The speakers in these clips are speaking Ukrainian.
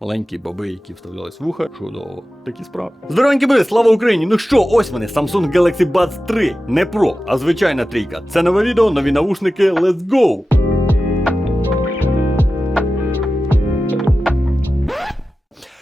Маленькі баби, які вставлялись в вуха, чудово. Такі справи. Здоровенькі були, слава Україні! Ну що, ось вони, Samsung Galaxy Buds 3. Не Pro, а звичайна трійка. Це нове відео, нові наушники, let's go!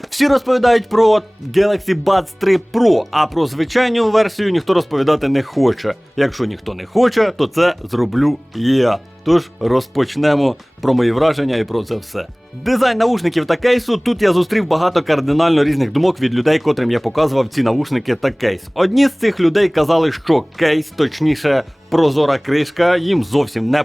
Всі розповідають про Galaxy Buds 3 Pro, а про звичайну версію ніхто розповідати не хоче. Якщо ніхто не хоче, то це зроблю я. Тож розпочнемо про мої враження і про це все. Дизайн наушників та кейсу. Тут я зустрів багато кардинально різних думок від людей, котрим я показував ці наушники та кейс. Одні з цих людей казали, що кейс, точніше, прозора кришка, їм зовсім не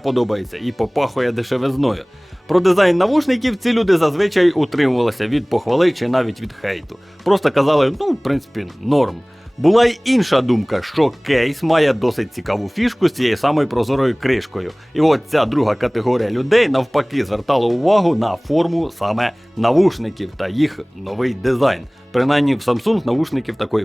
подобається і попахує дешевизною. Про дизайн навушників ці люди зазвичай утримувалися від похвали чи навіть від хейту. Просто казали, ну, в принципі, норм. Була й інша думка, що кейс має досить цікаву фішку з цією самою прозорою кришкою. І от ця друга категорія людей навпаки звертала увагу на форму саме навушників та їх новий дизайн. Принаймні в Samsung навушників такої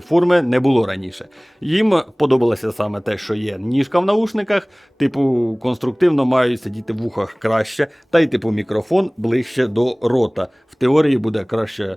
форми не було раніше. Їм подобалося саме те, що є ніжка в наушниках, типу конструктивно мають сидіти в вухах краще, та й типу мікрофон ближче до рота. В теорії буде краще.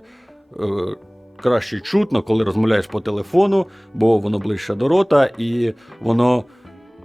Е, краще чутно, коли розмовляєш по телефону, бо воно ближче до рота і воно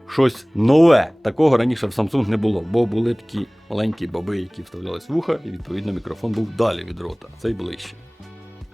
щось нове. Такого раніше в Samsung не було, бо були такі маленькі баби, які вставлялись в вуха, і відповідно мікрофон був далі від рота, цей ближче.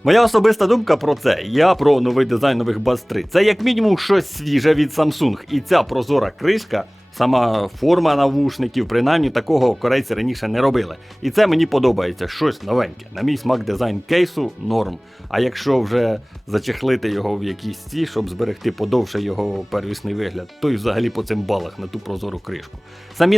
Моя особиста думка про це. Я про новий дизайн нових 3. Це як мінімум щось свіже від Samsung. І ця прозора кришка, сама форма навушників, принаймні такого корейці раніше не робили. І це мені подобається, щось новеньке. На мій смак дизайн кейсу норм. А якщо вже зачехлити його в якійсь ці, щоб зберегти подовше його первісний вигляд, то й взагалі по цим балах на ту прозору кришку. Самі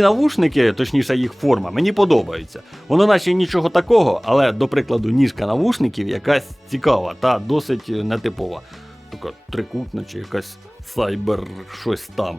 навушники, точніше їх форма, мені подобаються. Воно наче нічого такого, але, до прикладу, ніжка навушників якась цікава та досить нетипова. Така трикутна чи якась сайбер щось там.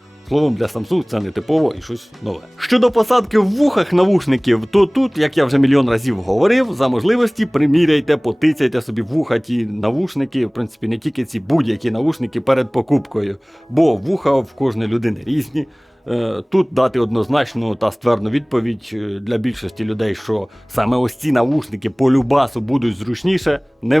Словом, для Samsung це не типово і щось нове. Щодо посадки в вухах навушників, то тут, як я вже мільйон разів говорив, за можливості приміряйте, потицяйте собі вуха ті навушники, в принципі, не тільки ці будь-які навушники перед покупкою, бо вуха в кожної людини різні. Е, Тут дати однозначну та ствердну відповідь е, для більшості людей, що саме ось ці навушники по любасу будуть зручніше, не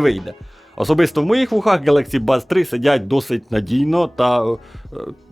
вийде. Особисто в моїх вухах Galaxy Buds 3 сидять досить надійно, та е,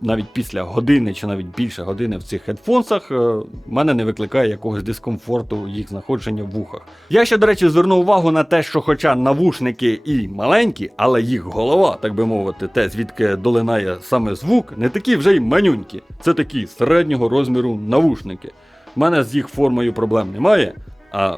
навіть після години чи навіть більше години в цих хедфонсах е, в мене не викликає якогось дискомфорту їх знаходження в вухах. Я ще, до речі, звернув увагу на те, що хоча навушники і маленькі, але їх голова, так би мовити, те, звідки долинає саме звук, не такі вже й манюнькі. Це такі середнього розміру навушники. У мене з їх формою проблем немає, а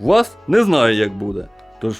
у вас не знаю, як буде. Тож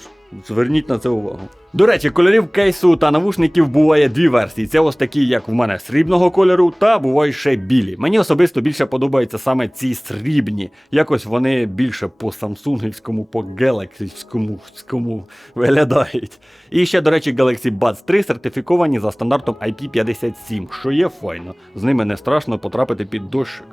зверніть на це увагу. До речі, кольорів кейсу та навушників буває дві версії. Це ось такі, як в мене, срібного кольору, та бувають ще білі. Мені особисто більше подобаються саме ці срібні. Якось вони більше по самсунгівському, по гелаксівському виглядають. І ще, до речі, Galaxy Buds 3 сертифіковані за стандартом IP57, що є файно. З ними не страшно потрапити під дощик.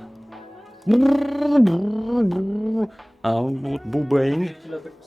А був би, ін-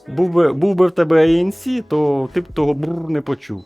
був би, був би в тебе ANC, то ти б того бррр не почув.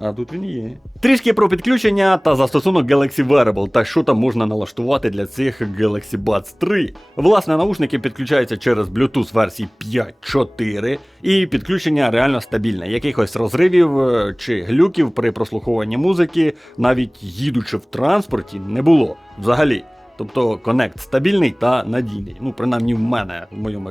А тут він є. Трішки про підключення та застосунок Galaxy Wearable та що там можна налаштувати для цих Galaxy Buds 3. Власне, наушники підключаються через Bluetooth версії 5.4, і підключення реально стабільне. Якихось розривів е, чи глюків при прослуховуванні музики, навіть їдучи в транспорті, не було взагалі. Тобто коннект стабільний та надійний. Ну, принаймні в мене в моєму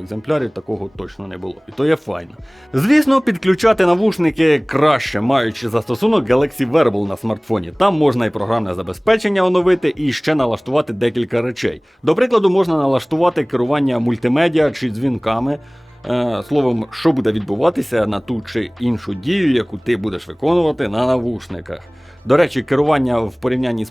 екземплярі такого точно не було. І то є файно. Звісно, підключати навушники краще, маючи застосунок Galaxy Wearable на смартфоні. Там можна і програмне забезпечення оновити, і ще налаштувати декілька речей. До прикладу, можна налаштувати керування мультимедіа чи дзвінками. Е, Словом, що буде відбуватися на ту чи іншу дію, яку ти будеш виконувати на навушниках. До речі, керування в порівнянні з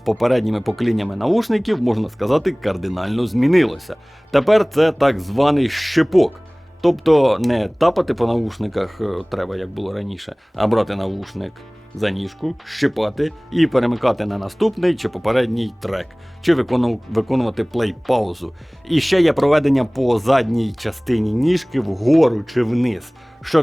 попередніми поколіннями навушників, можна сказати, кардинально змінилося. Тепер це так званий щепок. Тобто не тапати по навушниках е, треба, як було раніше, а брати навушник за ніжку, щипати і перемикати на наступний чи попередній трек, чи виконувати плей-паузу. І ще є проведення по задній частині ніжки вгору чи вниз, що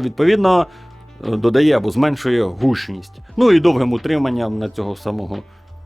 відповідно е, додає або зменшує гучність. Ну і довгим утриманням на цього самого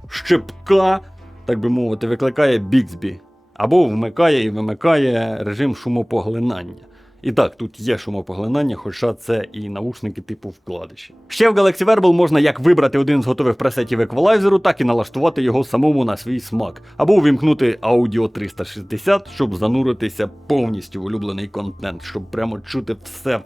щепка, так би мовити, викликає Bixby. Або вмикає і вимикає режим шумопоглинання. І так, тут є шумопоглинання, хоча це і наушники типу вкладиші. Ще в Galaxy Verbal можна як вибрати один з готових пресетів еквалайзеру, так і налаштувати його самому на свій смак, або увімкнути аудіо 360, щоб зануритися повністю в улюблений контент, щоб прямо чути все в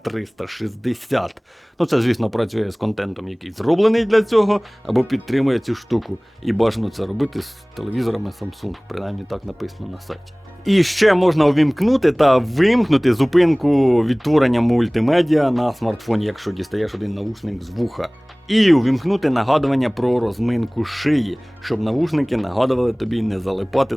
360. Ну це, звісно, працює з контентом, який зроблений для цього, або підтримує цю штуку. І бажано це робити з телевізорами Samsung, принаймні так написано на сайті. І ще можна увімкнути та вимкнути зупинку відтворення мультимедіа на смартфоні, якщо дістаєш один наушник з вуха. І увімкнути нагадування про розминку шиї, щоб навушники нагадували тобі не залипати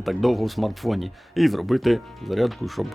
так довго в смартфоні, і зробити зарядку, щоб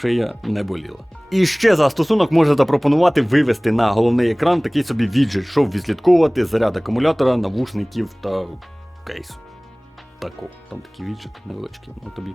шия не боліла. І ще застосунок може запропонувати вивести на головний екран такий собі віджит, щоб відслідковувати заряд акумулятора, навушників та кейсу. Тако, там такий віджит невеличкий, ну тобі.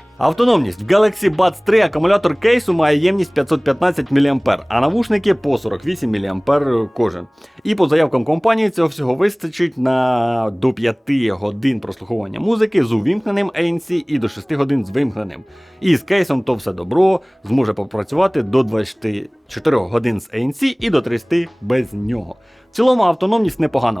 Автономність. В Galaxy Buds 3 акумулятор кейсу має ємність 515 мА, а навушники по 48 мА кожен. І по заявкам компанії цього всього вистачить на до 5 годин прослуховування музики з увімкненим ANC і до 6 годин з вимкненим. І з кейсом то все добро зможе попрацювати до 24 годин з ANC і до 30 без нього. В цілому автономність непогана.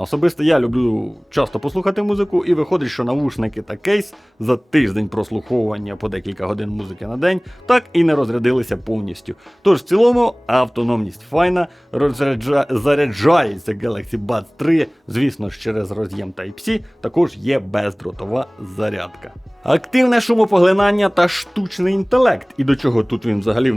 Особисто я люблю часто послухати музику, і виходить, що навушники та кейс за тиждень прослуховування декілька годин музики на день так і не розрядилися повністю. Тож в цілому автономність файна, розряджа... заряджається Galaxy Buds 3, звісно ж, через роз'єм Type-C, також є бездротова зарядка. Активне шумопоглинання та штучний інтелект. І до чого тут він взагалі в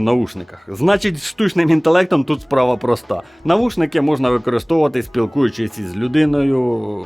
наушниках? Значить, з штучним інтелектом тут справа проста. Навушники можна використовувати, спілкуючись із людиною,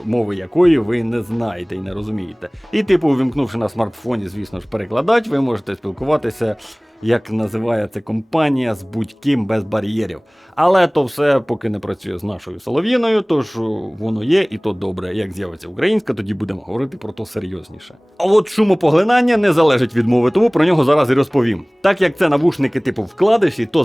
мови якої ви не знаєте і не розумієте. І, типу, увімкнувши на смартфоні, звісно ж, перекладач, ви можете спілкуватися. Як називає це компанія з будь-ким без бар'єрів. Але то все поки не працює з нашою солов'їною, тож воно є, і то добре. Як з'явиться українська, тоді будемо говорити про то серйозніше. А от шумопоглинання не залежить від мови, тому про нього зараз і розповім. Так як це навушники типу вкладиші, то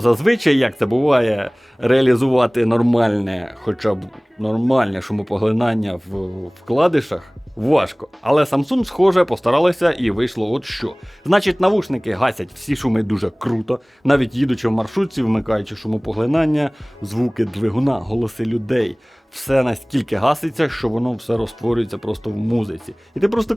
зазвичай, як це буває, реалізувати нормальне, хоча б нормальне шумопоглинання в вкладишах важко. Але Samsung, схоже, постаралися і вийшло от що. Значить, навушники гасять всі шуми дуже круто, навіть їдучи в маршрутці, вмикаючи шумопоглинання, звуки двигуна, голоси людей. Все настільки гаситься, що воно все розтворюється просто в музиці. І ти просто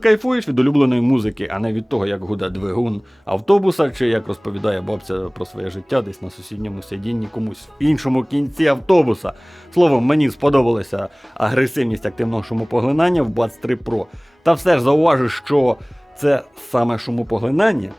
кайфуєш від улюбленої музики, а не від того, як гуде двигун автобуса, чи як розповідає бабця про своє життя десь на сусідньому сидінні комусь в іншому кінці автобуса. Словом, мені сподобалася агресивність активного шумопоглинання в Buds 3 Pro. Та все ж зауважу, що це саме шумопоглинання,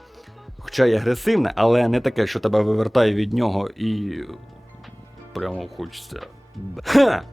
хоча й агресивне, але не таке, що тебе вивертає від нього і прямо хочеться.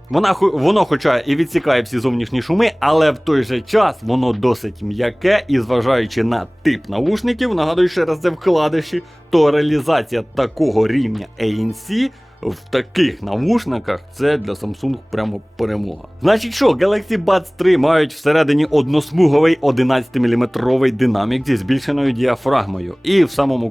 Вона, воно хоча і відсікає всі зовнішні шуми, але в той же час воно досить м'яке і зважаючи на тип наушників, нагадую ще раз це вкладиші, то реалізація такого рівня ANC в таких навушниках це для Samsung прямо перемога. Значить що, Galaxy Buds 3 мають всередині односмуговий 11-мм динамік зі збільшеною діафрагмою. І в самому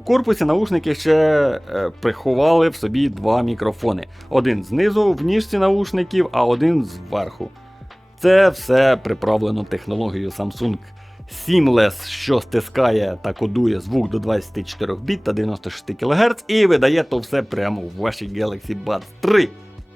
корпусі наушники ще е, приховали в собі два мікрофони: один знизу в ніжці наушників, а один зверху. Це все приправлено технологією Samsung Seamless, що стискає та кодує звук до 24 біт та 96 кГц і видає то все прямо в вашій Galaxy Buds 3.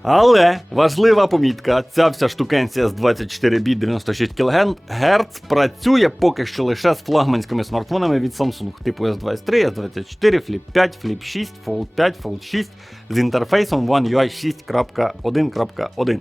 Але важлива помітка, ця вся штукенція з 24 біт 96 кГц працює поки що лише з флагманськими смартфонами від Samsung, типу S23, S24, Flip 5, Flip 6, Fold 5, Fold 6 з інтерфейсом One UI 6.1.1.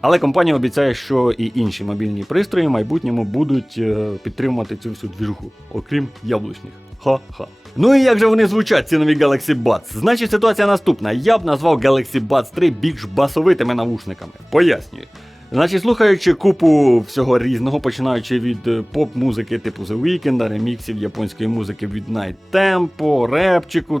Але компанія обіцяє, що і інші мобільні пристрої в майбутньому будуть е, підтримувати цю всю двіжуху, окрім яблучних. Ха-ха. Ну і як же вони звучать, ці нові Galaxy Buds? Значить, ситуація наступна. Я б назвав Galaxy Buds 3 більш басовитими навушниками. Пояснюю. Значить, слухаючи купу всього різного, починаючи від е, поп-музики типу The Weeknd, реміксів японської музики від Night Tempo, репчику,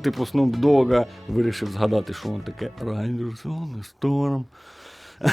типу Snoop Dogg, вирішив згадати, що воно таке Riders on the Storm.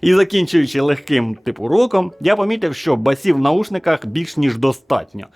І закінчуючи легким типу роком, я помітив, що басів в наушниках більш ніж достатньо.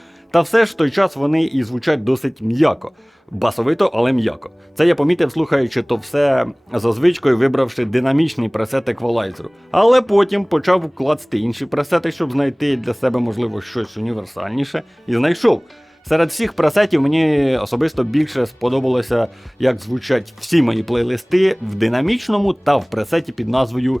Та все ж той час вони і звучать досить м'яко. Басовито, але м'яко. Це я помітив, слухаючи то все за звичкою, вибравши динамічний пресет еквалайзеру. Але потім почав клацати інші пресети, щоб знайти для себе, можливо, щось універсальніше, і знайшов. Серед всіх пресетів мені особисто більше сподобалося, як звучать всі мої плейлисти в динамічному та в пресеті під назвою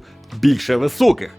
Більше високих.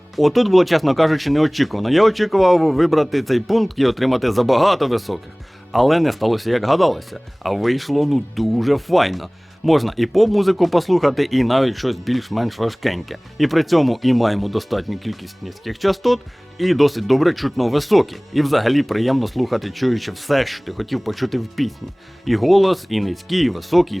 Отут було, чесно кажучи, неочікувано. Я очікував вибрати цей пункт і отримати забагато високих. Але не сталося, як гадалося. А вийшло ну дуже файно. Можна і поп-музику послухати, і навіть щось більш-менш важкеньке. І при цьому і маємо достатню кількість низьких частот, і досить добре чутно високі. І взагалі приємно слухати, чуючи все, що ти хотів почути в пісні. І голос, і низький, і високий, і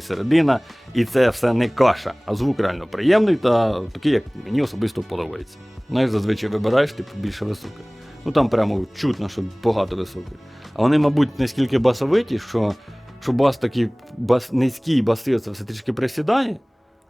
середина. І це все не каша, а звук реально приємний та такий, як мені особисто подобається. Знаєш, зазвичай вибираєш типу більше високих. Ну там прямо чутно, що багато високих. А вони, мабуть, наскільки басовиті, що, що бас такий бас, низький баси, це все трішки присідає,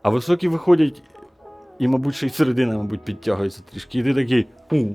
а високі виходять, і, мабуть, ще й середина, мабуть, підтягується трішки. І ти такий. У,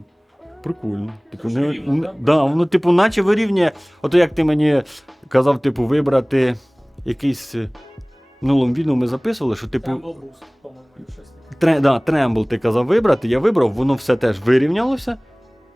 прикольно. Типу, не, рівно, не- да? воно, типу, наче вирівнює. Ото як ти мені казав, типу, вибрати якийсь. е, минулому відео ми записували, що типу. Boost, по-моєму, щось. Тре, да, трембл ти казав вибрати, я вибрав, воно все теж вирівнялося.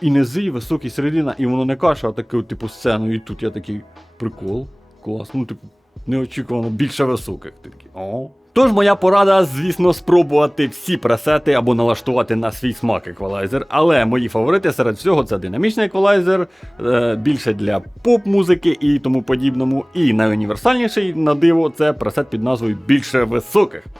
І низи, і високий середина, і воно не каша, а таку, типу, сцену. І тут я такий прикол, клас. Ну, типу, неочікувано більше високих. Такий, о. Тож моя порада, звісно, спробувати всі пресети або налаштувати на свій смак еквалайзер. Але мої фаворити серед всього це динамічний еквалайзер, е, більше для поп-музики і тому подібному. І найуніверсальніший на диво це пресет під назвою більше високих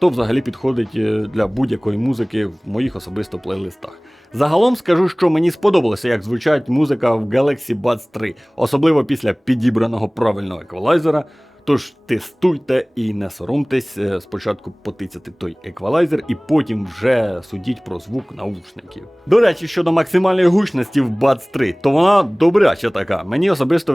то взагалі підходить е, для будь-якої музики в моїх особисто плейлистах. Загалом скажу, що мені сподобалося, як звучать музика в Galaxy Buds 3, особливо після підібраного правильного еквалайзера. Тож тестуйте і не соромтесь е, спочатку потицяти той еквалайзер, і потім вже судіть про звук наушників. До речі, щодо максимальної гучності в Buds 3, то вона добряча така. Мені особисто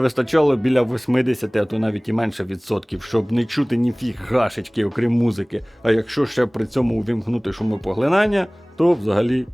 вистачало біля 80, а то навіть і менше відсотків, щоб не чути ні фігашечки, окрім музики. А якщо ще при цьому увімкнути шумопоглинання, то взагалі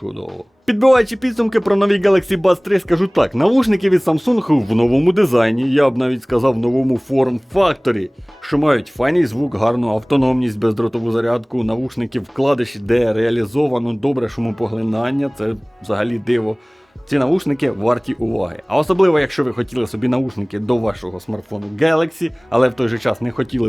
чудово. Підбиваючи підсумки про нові Galaxy Buds 3, скажу так: навушники від Samsung в новому дизайні, я б навіть сказав, новому форм-факторі, що мають файний звук, гарну автономність, бездротову зарядку, навушники вкладиші, де реалізовано добре шумопоглинання, це взагалі диво. Ці наушники варті уваги. А особливо, якщо ви хотіли собі наушники до вашого смартфону Galaxy, але в той же час не хотіли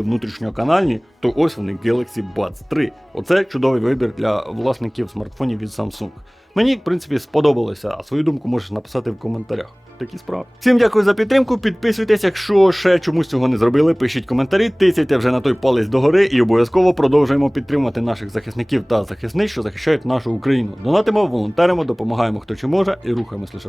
внутрішньоканальні, то ось вони Galaxy Buds 3. Оце чудовий вибір для власників смартфонів від Samsung. Мені, в принципі, сподобалося, а свою думку можеш написати в коментарях. Такі справи. Всім дякую за підтримку. Підписуйтесь, якщо ще чомусь цього не зробили. Пишіть коментарі, тисяйте вже на той палець догори і обов'язково продовжуємо підтримувати наших захисників та захисниць, що захищають нашу Україну. Донатимо, волонтеримо, допомагаємо хто чи може і рухаємось лише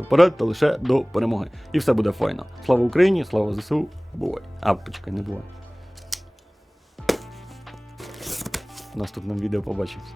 вперед та лише до перемоги. І все буде файно. Слава Україні, слава ЗСУ. Бувай. А, почекай, не бувай. В наступному відео побачимось.